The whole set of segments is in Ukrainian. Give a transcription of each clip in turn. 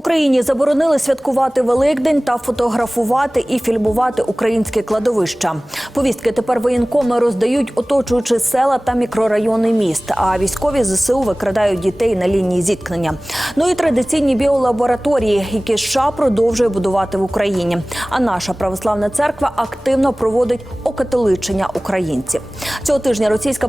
Україні заборонили святкувати Великдень та фотографувати і фільмувати українське кладовища. Повістки тепер воєнкоми роздають, оточуючи села та мікрорайони міст. А військові ЗСУ викрадають дітей на лінії зіткнення. Ну і традиційні біолабораторії, які США продовжує будувати в Україні. А наша православна церква активно проводить окатоличення українців. Цього тижня російська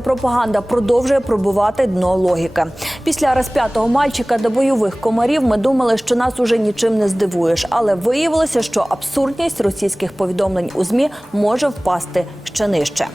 пропаганда продовжує пробувати дно логіки. Після розп'ятого мальчика до бойових комарів ми думали, що нас уже нічим не здивуєш, але виявилося, що абсурдність російських повідомлень у змі може впасти ще нижче.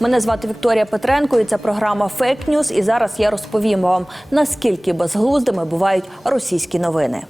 Мене звати Вікторія Петренко, і це програма Фейк Ньюз. І зараз я розповім вам наскільки безглуздими бувають російські новини.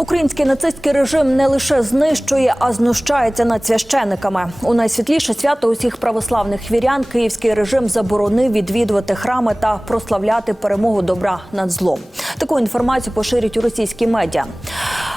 Український нацистський режим не лише знищує, а знущається над священиками. У найсвітліше свято усіх православних вірян київський режим заборонив відвідувати храми та прославляти перемогу добра над злом. Таку інформацію поширюють у російські медіа.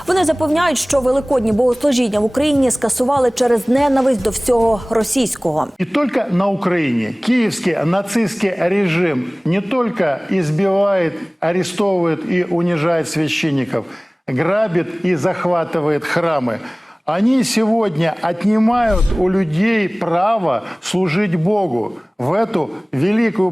Вони запевняють, що великодні богослужіння в Україні скасували через ненависть до всього російського. И только на Украине киевский нацистский режим не только избивает, арестовывает и унижает священников, грабит и захватывает храмы. Они сегодня отнимают у людей право служить Богу. В эту великую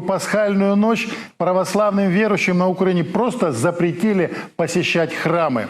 пасхальную ночь православным верующим на Украине просто запретили посещать храмы.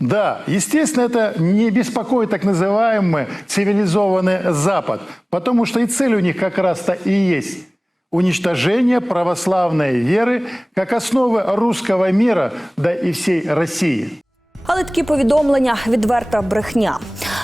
Да, естественно, это не беспокоит так называемый цивилизованный Запад, потому что и цель у них как раз-то и есть уничтожение православной веры как основы русского мира, да и всей России. Але такі повідомлення відверта брехня.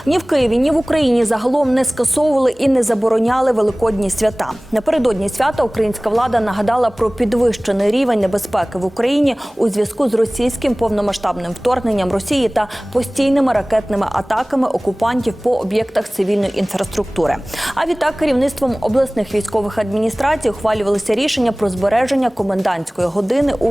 Ні в Києві, ні в Україні загалом не скасовували і не забороняли великодні свята. Напередодні свята українська влада нагадала про підвищений рівень небезпеки в Україні у зв'язку з російським повномасштабним вторгненням Росії та постійними ракетними атаками окупантів по об'єктах цивільної інфраструктури. А відтак керівництвом обласних військових адміністрацій ухвалювалися рішення про збереження комендантської години у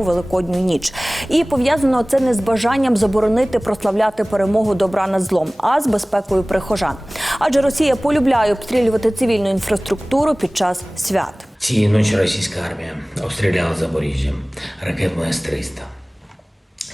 великодню ніч. І пов'язано це не з бажанням заборонити прославляти перемогу добра над злом, а з безпекою прихожан. Адже Росія полюбляє обстрілювати цивільну інфраструктуру під час свят. Цієї ночі російська армія обстріляла Запоріжжя ракетою С-300.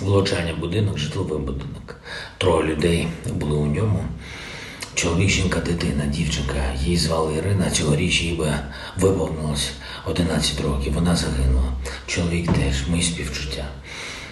Влучання будинок, житловий будинок. Троє людей були у ньому. Чоловік, жінка, дитина, дівчинка. Її звали Ірина. Цьогоріч їй би виповнилось 11 років. Вона загинула. Чоловік теж, мої співчуття.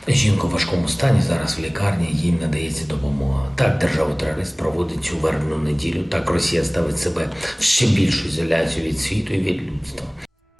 Жінка в важкому стані зараз в лікарні, їй надається допомога. Так держава-терорист проводить цю вербну неділю. Так Росія ставить себе в ще більшу ізоляцію від світу і від людства.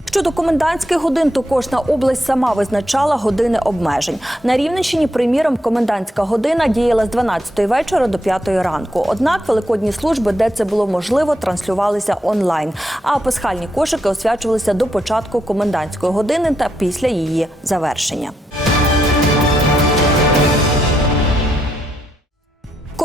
Щодо комендантських годин, то кожна область сама визначала години обмежень. На Рівненщині, приміром, комендантська година діяла з 12 вечора до 5 ранку. Однак великодні служби, де це було можливо, транслювалися онлайн. А пасхальні кошики освячувалися до початку комендантської години та після її завершення.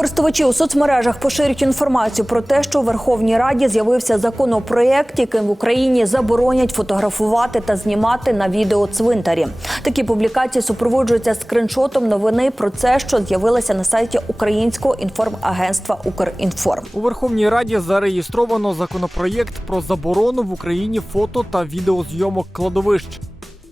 Користувачі у соцмережах поширюють інформацію про те, що у Верховній Раді з'явився законопроєкт, яким в Україні заборонять фотографувати та знімати на відео цвинтарі. Такі публікації супроводжуються скриншотом новини про це, що з'явилася на сайті українського інформагентства Укрінформ. У Верховній Раді зареєстровано законопроєкт про заборону в Україні фото та відеозйомок кладовищ.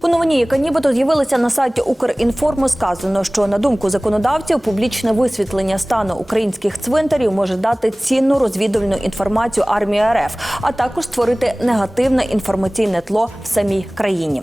У новині, яка нібито з'явилася на сайті Укрінформу, сказано, що на думку законодавців, публічне висвітлення стану українських цвинтарів може дати цінну розвідувальну інформацію армії РФ, а також створити негативне інформаційне тло в самій країні.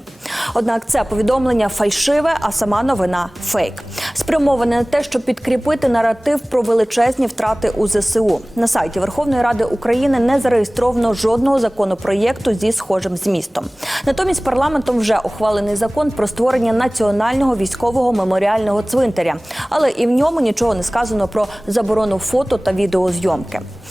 Однак це повідомлення фальшиве, а сама новина фейк. Спрямоване на те, щоб підкріпити наратив про величезні втрати у ЗСУ. На сайті Верховної Ради України не зареєстровано жодного законопроєкту зі схожим змістом. Натомість парламентом вже ухвалений закон про створення національного військового меморіального цвинтаря, але і в ньому нічого не сказано про заборону фото та відеозйомки.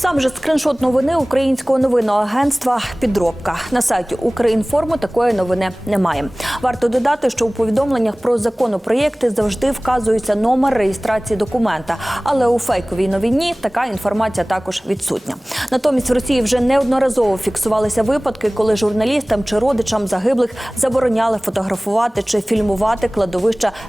Сам же скриншот новини українського новинного агентства підробка на сайті Укрінформу такої новини немає. Варто додати, що у повідомленнях про законопроєкти завжди вказується номер реєстрації документа, але у фейковій новині така інформація також відсутня. Натомість в Росії вже неодноразово фіксувалися випадки, коли журналістам чи родичам загиблих забороняли фотографувати чи фільмувати кладовища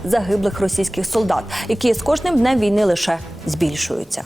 загиблих російських солдат, які з кожним днем війни лише збільшуються.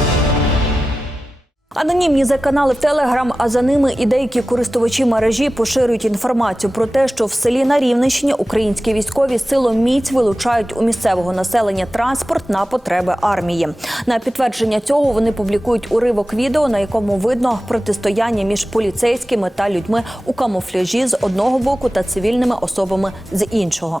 Анонімні за канали в Телеграм, а за ними і деякі користувачі мережі поширюють інформацію про те, що в селі на Рівненщині українські військові силом міць вилучають у місцевого населення транспорт на потреби армії. На підтвердження цього вони публікують уривок відео, на якому видно протистояння між поліцейськими та людьми у камуфляжі з одного боку та цивільними особами з іншого.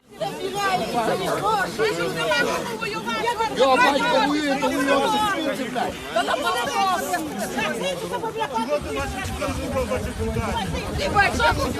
Я батько воює, то ви його засвітці, блядь. Та на поле Ти бачиш, що тут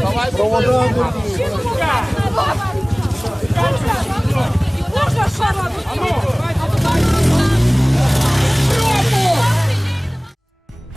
Давай, провода. воює, У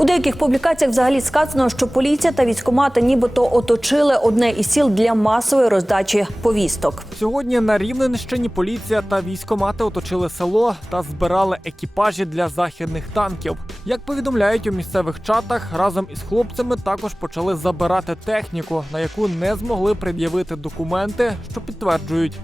деяких публікаціях взагалі сказано, що поліція та військомати нібито оточили одне із сіл для масової роздачі повісток. Сьогодні на Рівненщині поліція та військомати оточили село та збирали екіпажі для західних танків. Як повідомляють у місцевих чатах, разом із хлопцями також почали забирати техніку, на яку не змогли пред'явити документи, що підтверджують.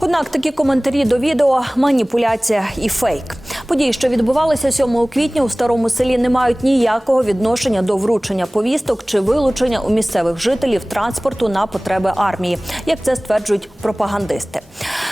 Однак такі коментарі до відео маніпуляція і фейк. Події, що відбувалися 7 квітня у старому селі, не мають ніякого відношення до вручення повісток чи вилучення у місцевих жителів транспорту на потреби армії, як це стверджують пропагандисти.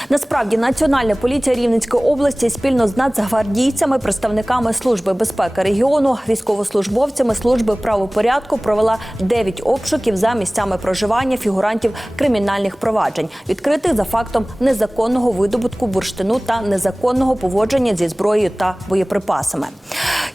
Насправді, Національна поліція Рівненської області спільно з нацгвардійцями, представниками служби безпеки регіону, військовослужбовцями служби правопорядку провела 9 обшуків за місцями проживання фігурантів кримінальних проваджень, відкритих за фактом незаконного видобутку бурштину та незаконного поводження зі зброєю та боєприпасами.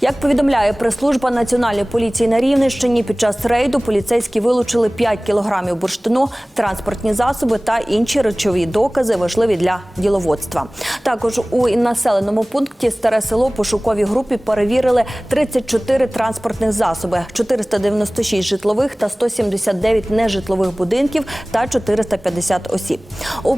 Як повідомляє прес-служба Національної поліції на Рівненщині, під час рейду поліцейські вилучили 5 кілограмів бурштину, транспортні засоби та інші речові докази, важливі для діловодства. Також у населеному пункті Старе село пошуковій групі перевірили 34 транспортних засоби, 496 житлових та 179 нежитлових будинків та 450 осіб. У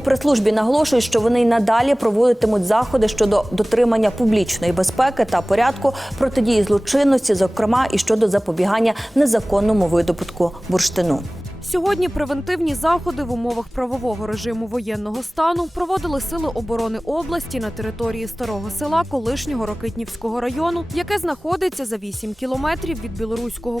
прес-службі наголошують, що вони й надалі проводитимуть заходи щодо дотримання публічної безпеки та порядку протидії злочинності, зокрема і щодо запобігання незаконному видобутку бурштину. Сьогодні превентивні заходи в умовах правового режиму воєнного стану проводили сили оборони області на території старого села колишнього Рокитнівського району, яке знаходиться за 8 кілометрів від білоруського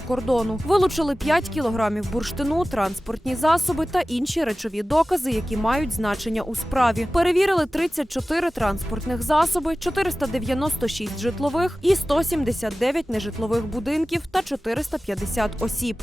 кордону. Вилучили 5 кілограмів бурштину, транспортні засоби та інші речові докази, які мають значення у справі. Перевірили 34 транспортних засоби, 496 житлових і 179 нежитлових будинків та 450 осіб.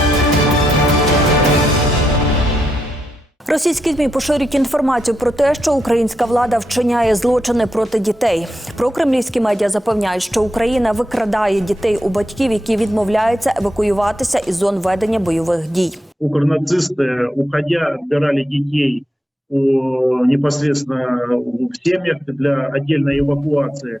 Російські ЗМІ поширюють інформацію про те, що українська влада вчиняє злочини проти дітей. Прокремлівські медіа запевняють, що Україна викрадає дітей у батьків, які відмовляються евакуюватися із зон ведення бойових дій. укрнацисты, уходя, отбирали детей у, непосредственно в семьях для отдельной эвакуации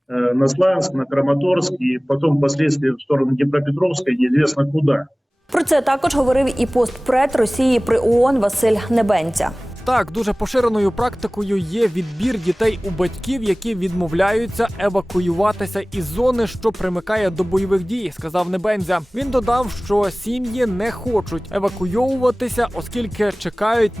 э, на Славянск, на Краматорск и потом впоследствии в сторону Днепропетровска, и неизвестно куда. Про це також говорив і постпред Росії при ООН Василь Небенця. Так, дуже поширеною практикою є відбір дітей у батьків, які відмовляються евакуюватися із зони, що примикає до бойових дій, сказав Небензя. Він додав, що сім'ї не хочуть евакуйовуватися, оскільки чекають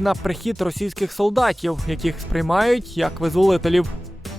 на прихід російських солдатів, яких сприймають як визволителів.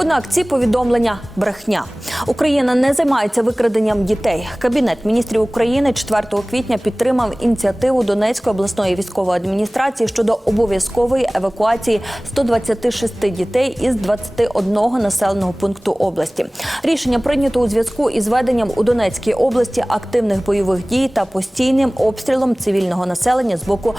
Однак ці повідомлення брехня. Україна не займається викраденням дітей. Кабінет міністрів України 4 квітня підтримав ініціативу Донецької обласної військової адміністрації щодо обов'язкової евакуації 126 дітей із 21 населеного пункту області. Рішення прийнято у зв'язку із веденням у Донецькій області активних бойових дій та постійним обстрілом цивільного населення з боку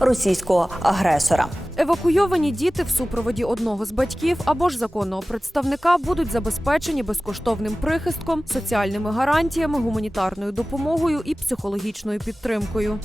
російського агресора. Евакуйовані діти в супроводі одного з батьків або ж законного представника будуть забезпечені безкоштовним прихистком, соціальними гарантіями, гуманітарною допомогою і психологічною підтримкою.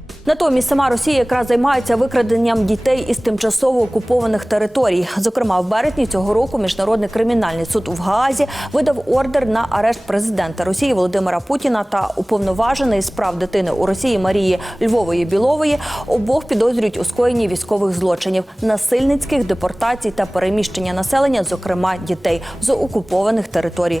Натомість сама Росія якраз займається викраденням дітей із тимчасово окупованих територій. Зокрема, в березні цього року міжнародний кримінальний суд в Гаазі видав ордер на арешт президента Росії Володимира Путіна та уповноваженої з прав дитини у Росії Марії Львової Білової. Обох підозрюють у скоєнні військових злочинів, насильницьких депортацій та переміщення населення, зокрема дітей з окупованих територій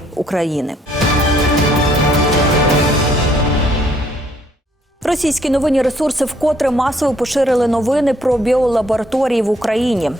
України. Російські новинні ресурси вкотре масово поширили новини про біолабораторії в Україні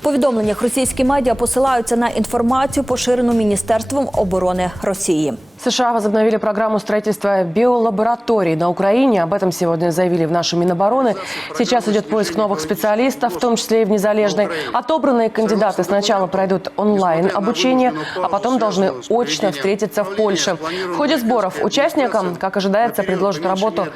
В повідомленнях російські медіа посилаються на інформацію, поширену Міністерством оборони Росії. США возобновили программу строительства биолабораторий на Украине. Об этом сегодня заявили в нашем Минобороны. Сейчас идет поиск новых специалистов, в том числе и в незалежной. Отобранные кандидаты сначала пройдут онлайн обучение, а потом должны очно встретиться в Польше. В ходе сборов участникам, как ожидается, предложат работу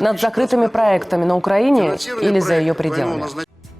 над закрытыми проектами на Украине или за ее пределами.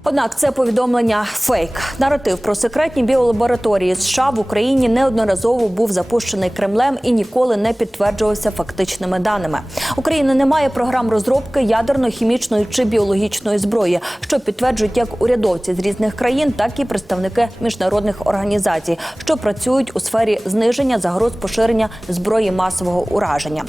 Однак це повідомлення фейк. Наратив про секретні біолабораторії США в Україні неодноразово був запущений Кремлем і ніколи не підтверджувався фактичними даними. Україна не має програм розробки ядерної, хімічної чи біологічної зброї, що підтверджують як урядовці з різних країн, так і представники міжнародних організацій, що працюють у сфері зниження загроз поширення зброї масового ураження.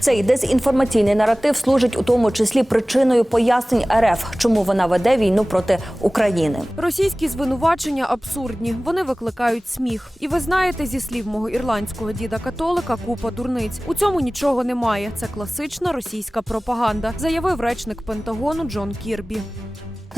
Цей дезінформаційний наратив служить у тому числі причиною пояснень РФ, чому вона веде війну проти України. Російські звинувачення абсурдні. Вони викликають сміх. І ви знаєте, зі слів мого ірландського діда католика, купа дурниць. У цьому нічого немає. Це класична російська пропаганда, заявив речник Пентагону Джон Кірбі.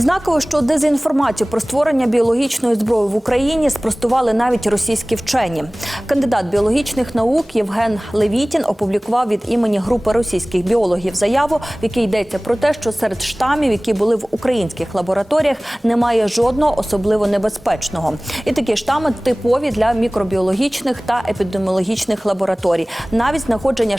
Знаково, що дезінформацію про створення біологічної зброї в Україні спростували навіть російські вчені. Кандидат біологічних наук Євген Левітін опублікував від імені групи російських біологів заяву, в якій йдеться про те, що серед штамів, які були в українських лабораторіях, немає жодного особливо небезпечного. І такі штами типові для мікробіологічних та епідеміологічних лабораторій. Навіть знаходження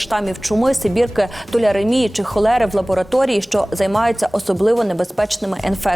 штамів чуми, сибірки, туляремії чи холери в лабораторії, що займаються особливо небезпечними інфекціями,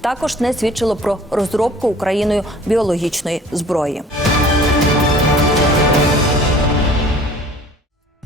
також не свідчило про розробку Україною біологічної зброї.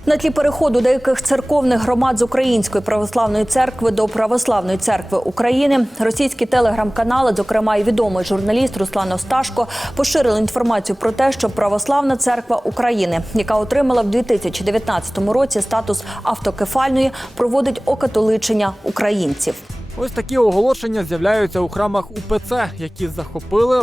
На тлі переходу деяких церковних громад з Української православної церкви до Православної церкви України російські телеграм-канали, зокрема і відомий журналіст Руслан Осташко, поширили інформацію про те, що Православна церква України, яка отримала в 2019 році статус автокефальної, проводить окатоличення українців. Ось такі оголошення з'являються у храмах УПЦ, які захопили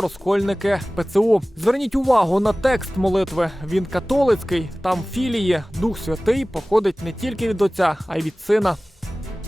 розкольники ПЦУ. Зверніть увагу на текст молитви. Він католицький, там філії, Дух Святий походить не тільки від отця, а й від сина.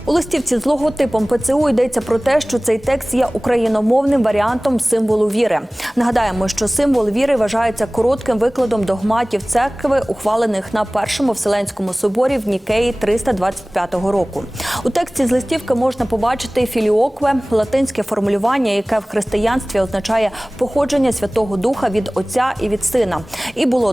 У листівці з логотипом ПЦУ йдеться про те, що цей текст є україномовним варіантом символу віри. Нагадаємо, що символ віри вважається коротким викладом догматів церкви, ухвалених на першому вселенському соборі в Нікеї 325 року. У тексті з листівки можна побачити філіокве, латинське формулювання, яке в християнстві означає походження Святого Духа від Отця і від Сина, і було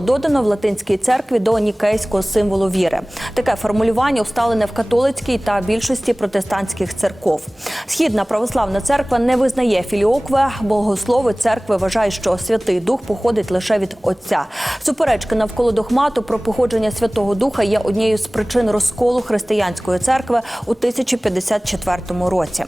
додано в латинській церкві до нікейського символу віри. Таке формулювання усталене в католицькій та більшості протестантських церков. Східна православна церква не визнає філіокве, богослови церкви вважають, що Святий Дух походить лише від Отця. Суперечки навколо догмату про походження Святого Духа є однією з причин розколу християнської церкви у 1054 році.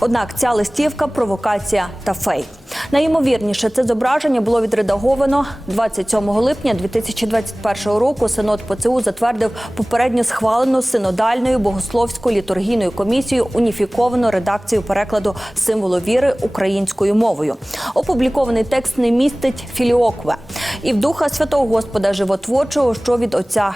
Однак ця листівка провокація та фейк. Найімовірніше, це зображення було відредаговано 27 липня 2021 року. Синод ПЦУ затвердив попередньо схвалену синодальною богословською літургійною комісією уніфіковану редакцію перекладу символу віри українською мовою. Опублікований текст не містить філіокве і в духа святого Господа животворчого, що від отця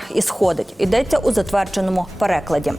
ісходить. Йдеться у затвердженому перекладі.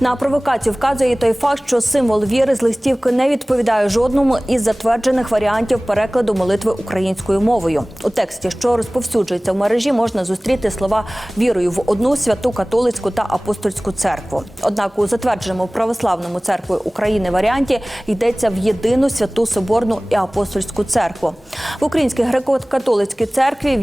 На провокацію вказує той факт, що символ віри з листівки не відповідає жодному із затверджених варіантів перекладу молитви українською мовою. У тексті, що розповсюджується в мережі, можна зустріти слова вірою в одну святу католицьку та апостольську церкву. Однак у затвердженому православному церквою України варіанті йдеться в єдину святу соборну і апостольську церкву. В українській греко-католицькій церкві в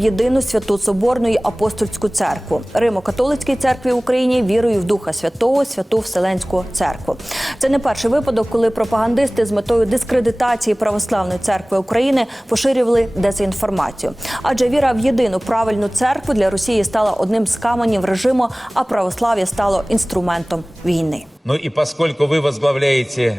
єдину святу соборну і апостольську церкву. Римо-католицькій церкві в Україні вірою в Духа Святого, святу Вселенську церкву. Це не перший випадок, коли пропагандисти з метою дискредитації православної церкви України поширювали дезінформацію. Адже віра в єдину правильну церкву для Росії стала одним з каменів режиму, а православ'я стало інструментом війни. Ну и поскольку вы возглавляете,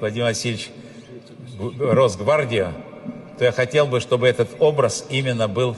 Владимир Васильевич, Росгвардию, то я хотел бы, чтобы этот образ именно был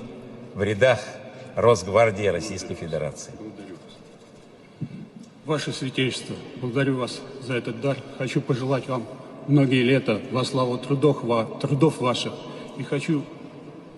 в рядах Росгвардии Российской Федерации. Ваше Святейшество, благодарю вас за этот дар. Хочу пожелать вам многие лета во славу трудов, трудов ваших. И хочу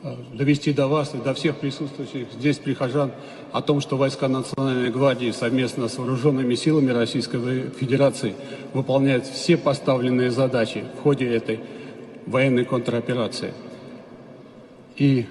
э, довести до вас и до всех присутствующих здесь прихожан о том, что войска Национальной гвардии совместно с вооруженными силами Российской Федерации выполняют все поставленные задачи в ходе этой военной контроперации. И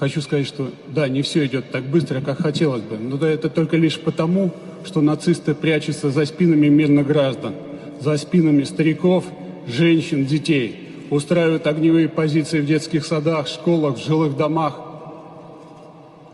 хочу сказать, что да, не все идет так быстро, как хотелось бы, но да, это только лишь потому, что нацисты прячутся за спинами мирных граждан, за спинами стариков, женщин, детей, устраивают огневые позиции в детских садах, школах, в жилых домах.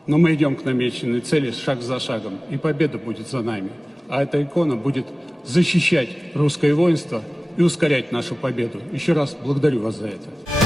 Но мы идем к намеченной цели шаг за шагом, и победа будет за нами. А эта икона будет защищать русское воинство и ускорять нашу победу. Еще раз благодарю вас за это.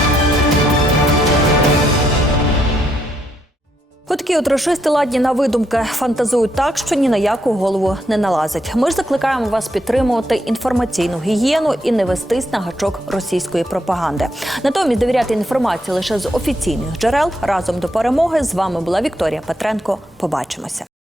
Такі от ладні на видумки фантазують так, що ні на яку голову не налазить. Ми ж закликаємо вас підтримувати інформаційну гігієну і не вестись на гачок російської пропаганди. Натомість довіряти інформації лише з офіційних джерел разом до перемоги. З вами була Вікторія Петренко. Побачимося.